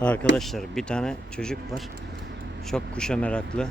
Arkadaşlar bir tane çocuk var. Çok kuşa meraklı.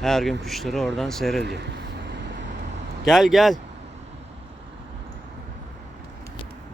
Her gün kuşları oradan seyrediyor. Gel gel.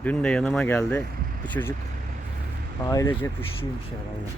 Dün de yanıma geldi. Bu çocuk ailece kuşçuymuş herhalde.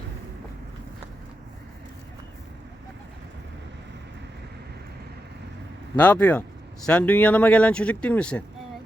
Ne yapıyorsun? Sen dün yanıma gelen çocuk değil misin? Evet.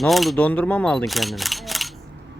Ne oldu? Dondurma mı aldın kendine? Evet.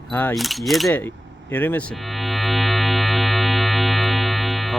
Ha ye de erimesin.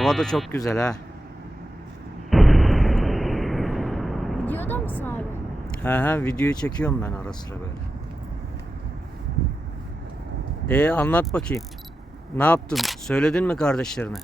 Hava da çok güzel ha. Videoda mısın abi? Ha ha videoyu çekiyorum ben ara sıra böyle. E anlat bakayım. Ne yaptın? Söyledin mi kardeşlerine?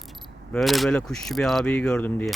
Böyle böyle kuşçu bir abiyi gördüm diye.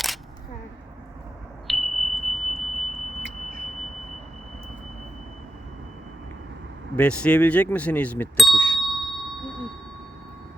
Besleyebilecek misin İzmit'te kuş?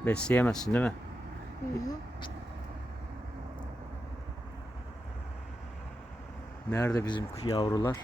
Besleyemezsin değil mi? Hı hı. Nerede bizim yavrular?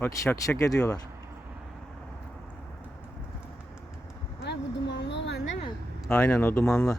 Bak şak şak ediyorlar. Ha bu dumanlı olan değil mi? Aynen o dumanlı.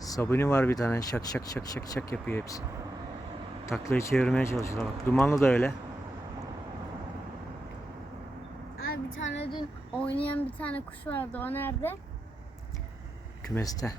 Sabuni var bir tane şak şak şak şak şak yapıyor hepsi. Taklayı çevirmeye çalışıyorlar bak. Dumanlı da öyle. Abi bir tane dün oynayan bir tane kuş vardı. O nerede? Kümeste.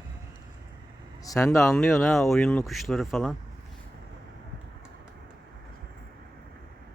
Sen de anlıyorsun ha oyunlu kuşları falan.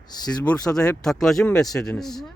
Siz Bursa'da hep taklacı mı beslediniz? Hı hı.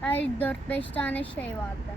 Hayır 4-5 tane şey vardı.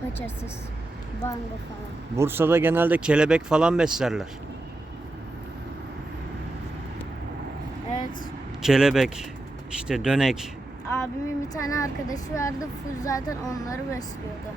Paçasız. Bango falan. Bursa'da genelde kelebek falan beslerler. Evet. Kelebek, işte dönek. Abimin bir tane arkadaşı vardı. Full zaten onları besliyordu.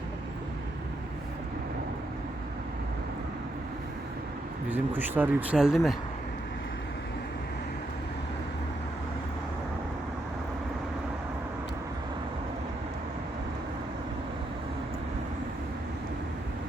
Bizim kuşlar yükseldi mi?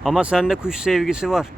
Ama sende kuş sevgisi var.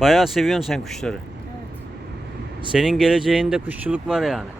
Bayağı seviyorsun sen kuşları. Evet. Senin geleceğinde kuşçuluk var yani.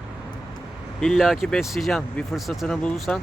İlla ki besleyeceğim bir fırsatını bulursan.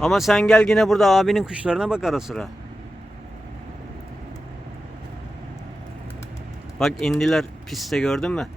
Ama sen gel yine burada abinin kuşlarına bak ara sıra. Bak indiler piste gördün mü?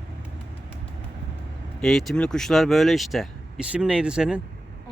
Eğitimli kuşlar böyle işte. İsim neydi senin?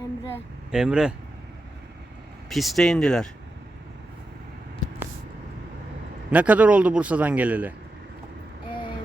Emre. Emre. Piste indiler. Ne kadar oldu Bursa'dan geleli? Ee,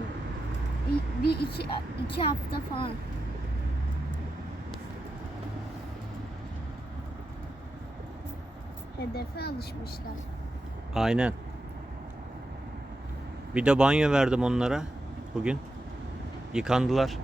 bir, bir iki, iki hafta falan. Hedefe alışmışlar. Aynen. Bir de banyo verdim onlara bugün. Yıkandılar.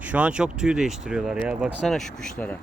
Şu an çok tüy değiştiriyorlar ya. Baksana şu kuşlara.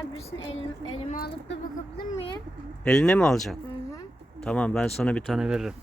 Abi birisini elim, elime alıp da bakabilir miyim? Eline mi alacaksın? Hı hı. Tamam ben sana bir tane veririm.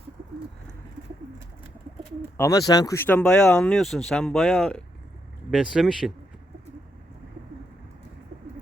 Ama sen kuştan bayağı anlıyorsun. Sen bayağı beslemişsin.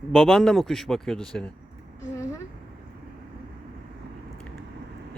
Baban da mı kuş bakıyordu senin? Hı hı.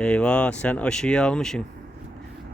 Eyvah sen aşıyı almışsın.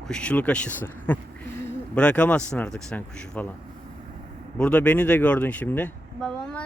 Kuşçuluk aşısı. Bırakamazsın artık sen kuşu falan. Burada beni de gördün şimdi. Babama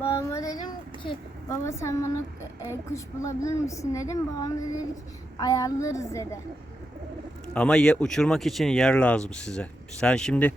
babama dedim ki baba sen bana e, kuş bulabilir misin dedim. Babam da dedi ki ayarlarız dedi. Ama ye, uçurmak için yer lazım size. Sen şimdi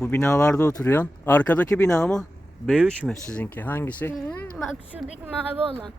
bu binalarda oturuyorsun. Arkadaki bina mı? B3 mü sizinki? Hangisi? Hı hı. Bak şuradaki mavi olan.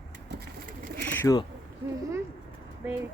Şu. Hı hı. B3.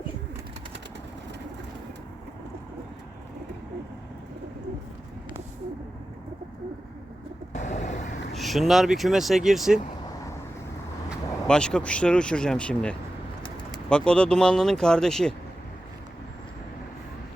Şunlar bir kümese girsin. Başka kuşları uçuracağım şimdi. Bak o da dumanlının kardeşi.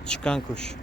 Çıkan kuş.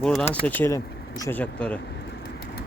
Buradan seçelim uçacakları.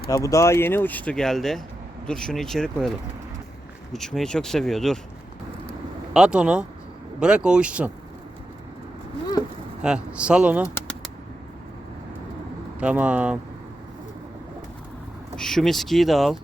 Ya bu daha yeni uçtu geldi. Dur şunu içeri koyalım. Uçmayı çok seviyor dur. At onu. Bırak o uçsun. Heh, sal onu. Tamam. Şu miskiyi de al.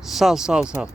Sal sal sal.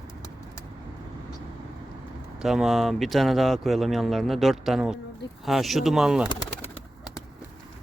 Tamam bir tane daha koyalım yanlarına. Dört tane oldu. Ha şu dumanlı.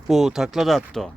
Bu takla da attı o.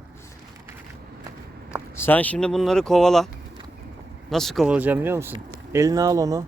Sen şimdi bunları kovala. Nasıl kovalayacağım biliyor musun? Eline al onu.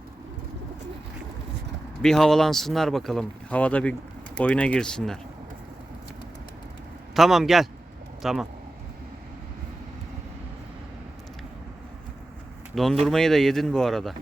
Bir havalansınlar bakalım. Havada bir oyuna girsinler. Tamam gel. Tamam. Dondurmayı da yedin bu arada.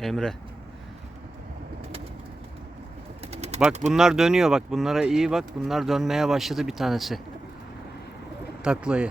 Emre. Bak bunlar dönüyor bak bunlara iyi bak bunlar dönmeye başladı bir tanesi. Taklayı.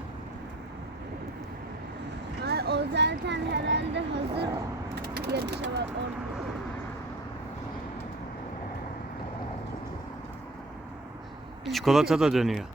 Ay, o zaten herhalde hazır yarışa var orada. Çikolata da dönüyor.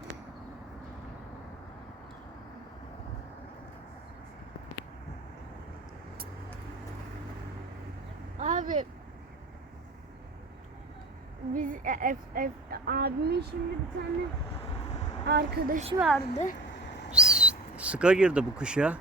Abi biz e, e, e, abimin şimdi bir tane arkadaşı vardı. Sıka girdi bu kuş ya.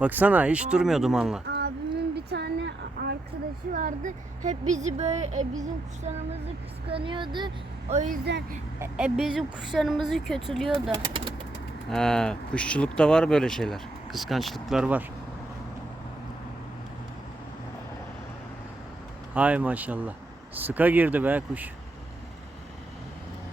Baksana hiç durmuyor dumanla. Abimin bir tane arkadaşı vardı. Hep bizi böyle e, bizim kuşlarımızı kıskanıyordu. O yüzden e, e, bizim kuşlarımızı kötülüyordu. Ha, kuşçulukta var böyle şeyler. Kıskançlıklar var. Hay maşallah. Sıka girdi be kuş.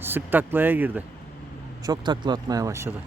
Sık taklaya girdi. Çok takla atmaya başladı.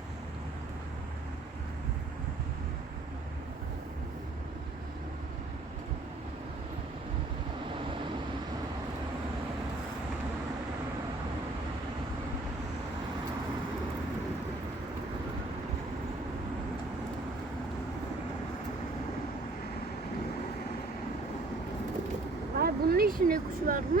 İçinde kuş var mı?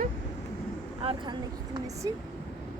Arkandaki kümesi.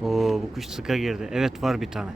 Oo bu kuş sıka girdi. Evet var bir tane.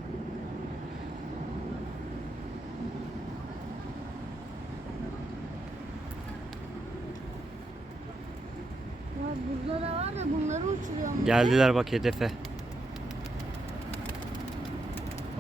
Burada da var da bunları uçuruyorum. Geldiler bak hedefe.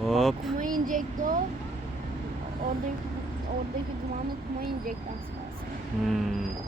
Hop. Kuma inecekti o. Oradaki, oradaki dumanlı kuma inecekti az kalsın. Hmm.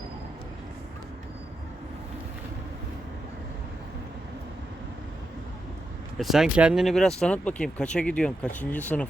E sen kendini biraz tanıt bakayım. Kaça gidiyorsun? Kaçıncı sınıf?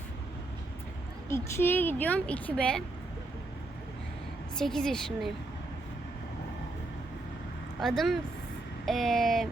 2'ye gidiyorum 2B. 8 yaşındayım. Adım eee,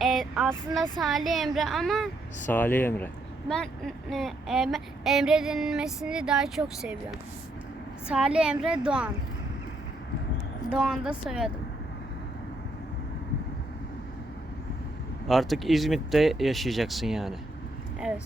e, e, aslında Salih Emre ama Salih Emre. ben, e, e, ben Emre denilmesini daha çok seviyorum. Salih Emre Doğan. Doğan da soyadım. Artık İzmit'te yaşayacaksın yani. Evet.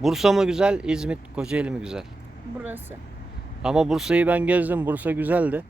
Bursa mı güzel, İzmit, Kocaeli mi güzel? Burası. Ama Bursa'yı ben gezdim. Bursa güzeldi.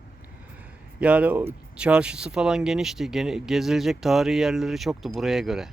Yani o çarşısı falan genişti. Gene- gezilecek tarihi yerleri çoktu buraya göre.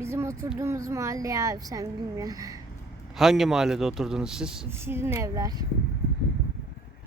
Bizim oturduğumuz mahalle ya abi sen bilmiyorsun. Hangi mahallede oturdunuz siz? Şirin evler.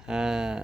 He.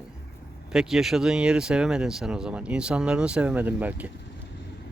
Pek yaşadığın yeri sevemedin sen o zaman. İnsanlarını sevemedin belki.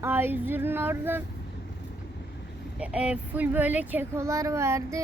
A101'in orada e, full böyle kekolar vardı.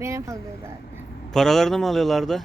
Benim alıyorlardı. Paralarını mı alıyorlardı?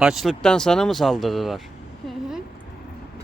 Açlıktan sana mı saldırdılar? Hı hı.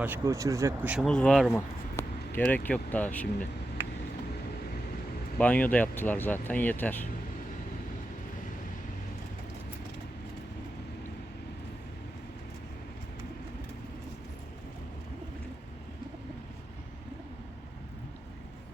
Başka uçuracak kuşumuz var mı? Gerek yok daha şimdi. Banyo da yaptılar zaten yeter.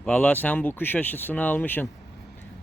Vallahi sen bu kuş aşısını almışsın.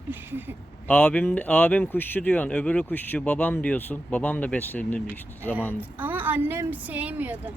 abim abim kuşçu diyorsun, öbürü kuşçu, babam diyorsun. Babam da beslendim işte zamanında. Ama annem sevmiyordu.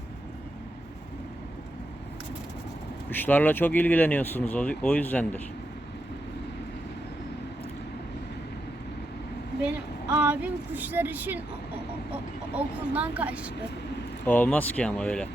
Kuşlarla çok ilgileniyorsunuz o, o yüzdendir. Benim abim kuşlar için o- o- o- okuldan kaçtı. Olmaz ki ama öyle.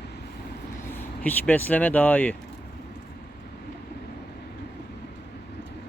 Hiç besleme daha iyi.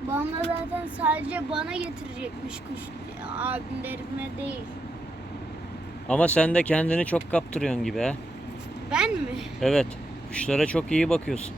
Bana zaten sadece bana getirecekmiş kuş. Abimlerime değil. Ama sen de kendini çok kaptırıyorsun gibi ha. Ben mi? Evet. Kuşlara çok iyi bakıyorsun.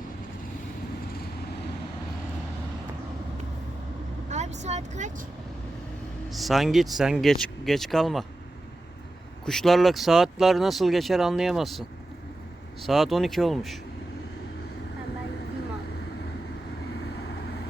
Abi saat kaç? Sen git sen geç geç kalma. Kuşlarla saatler nasıl geçer anlayamazsın. Saat 12 olmuş.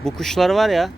Bu kuşlar var ya.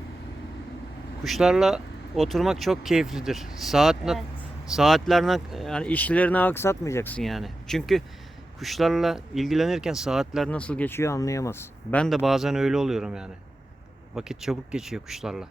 Kuşlarla oturmak çok keyiflidir. Saatler Evet. saatlerine yani işlerini aksatmayacaksın yani. Çünkü kuşlarla ilgilenirken saatler nasıl geçiyor anlayamaz. Ben de bazen öyle oluyorum yani. Vakit çabuk geçiyor kuşlarla.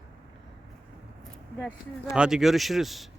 Görüşürüz abi. Hadi görüşürüz.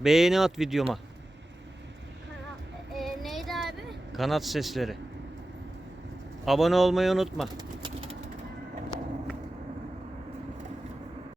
Beğeni at videoma. Kana- e, neydi abi? Kanat sesleri. Abone olmayı unutma.